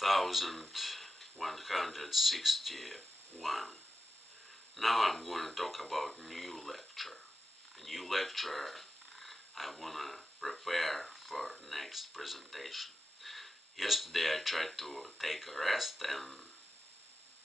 1161. Now I'm going to talk about new lecture. A new lecture I want to prepare for next presentation. Yesterday I tried to take a rest and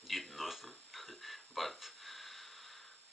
did nothing, but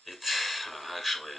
it actually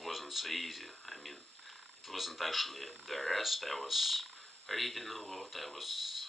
wasn't so easy. I mean, it wasn't actually the rest. I was reading a lot. I was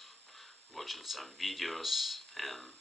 watching some videos and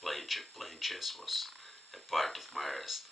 playing, playing chess was a part of my rest.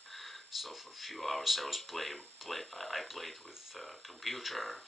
So for a few hours I was play, play I played with uh, computer.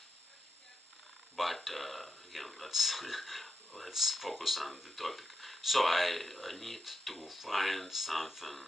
But uh, again, let's let's focus on the topic. So I, I need to find something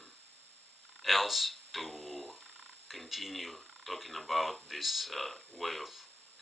else to continue talking about this uh, way of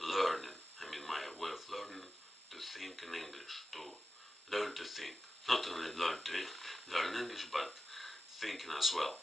learning. I mean, my way of learning to think in English, to learn to think. Not only learn to learn English, but thinking as well.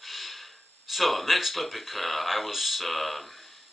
So, next topic, uh, I was uh,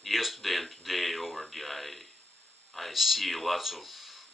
yesterday and today already, I, I see lots of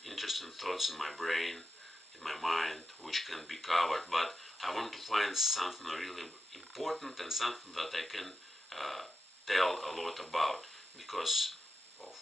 interesting thoughts in my brain, in my mind, which can be covered, but I want to find something really important and something that I can uh, tell a lot about because of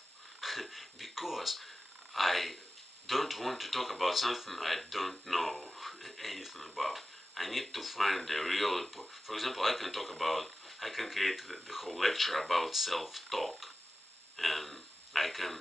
because I don't want to talk about something I don't know anything about. I need to find a real, for example, I can talk about, I can create the, whole lecture about self-talk and I can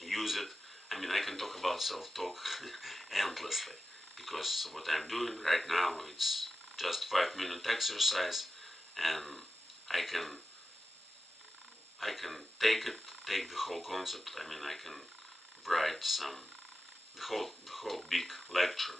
use it, I mean, I can talk about self-talk endlessly because what I'm doing right now, it's just five minute exercise and I can I can take it, take the whole concept, I mean, I can write some the whole the whole big lecture,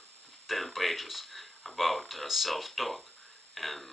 ten pages about uh, self-talk, and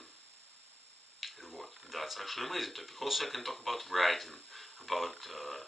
and what that's actually amazing topic. Also, I can talk about writing, about uh,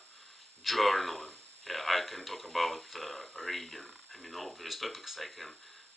journaling. Yeah, I can talk about uh, reading. I mean, all these topics I can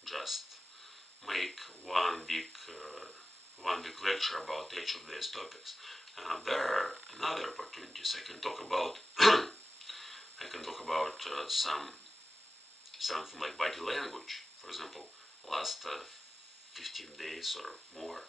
just make one big uh, one big lecture about each of these topics. Uh, there are another opportunities. I can talk about I can talk about uh, some something like body language. For example, last uh, 15 days or more,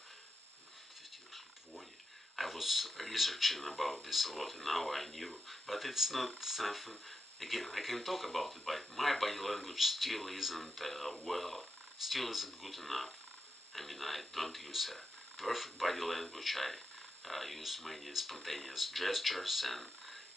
15 or 20, I was researching about this a lot and now I knew. But it's not something, again, I can talk about it, but my body language still isn't uh, well, still isn't good enough. I mean, I don't use a perfect body language. I uh, use many spontaneous gestures and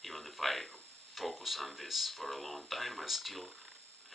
even if I focus on this for a long time, I still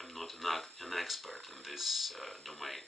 am not an, an expert in this uh, domain.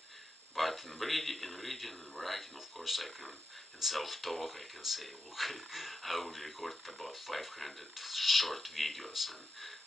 But in reading, in reading and writing, of course, I can, in self-talk, I can say, look, I already record about 500 short videos, and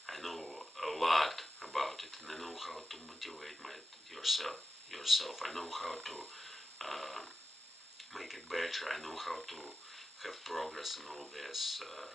I know a lot about it, and I know how to motivate my yourself. Yourself, I know how to uh, make it better. I know how to have progress in all this uh,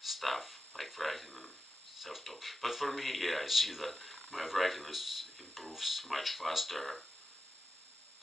stuff, like writing and self-talk. But for me, yeah, I see that my writing is, improves much faster,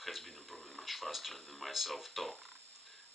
has been improving much faster than my self-talk,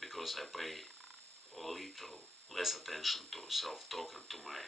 because I pay a little less attention to self-talk and to my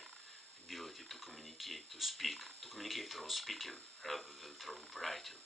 ability to communicate, to speak, to communicate through speaking rather than through writing.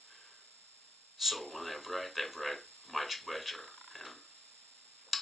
So when I write, I write much better and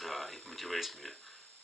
uh, it motivates me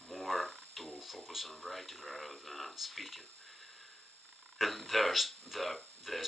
more to focus on writing rather than speaking. And there's the, there's